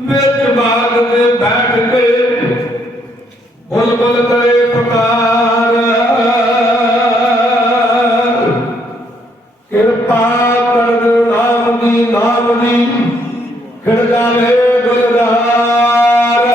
ਵਿੱਚ ਬਾਗ ਬੈਠ ਕੇ ਬੁਲਬੁਲ ਕਰੇ ਪੁਕਾਰ। ਕਿਰਪਾ ਕਰ ਨਾਮ ਦੀ ਨਾਮ ਦੀ ਖਿੜ ਜਾਵੇ ਗੁਲਜ਼ਾਰ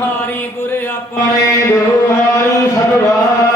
ਹਾਰੀ ਗੁਰ ਆਪਣੇ। ਆਪਣੇ ਗੁਰੂ ਹਰੀ ਸਤਵਾਰ।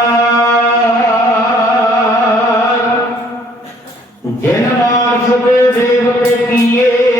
ਜਿਨ ਮਾਨਸ ਦੇ ਦੇਵ ਤੇ ਕੀਏ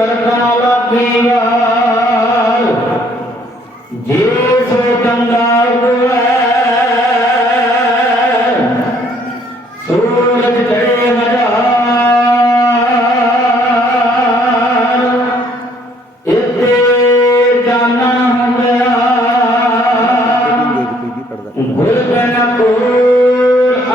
ਕਰਨਾ ਲਾਭੀਵਾਰ ਜੇ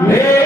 Amém.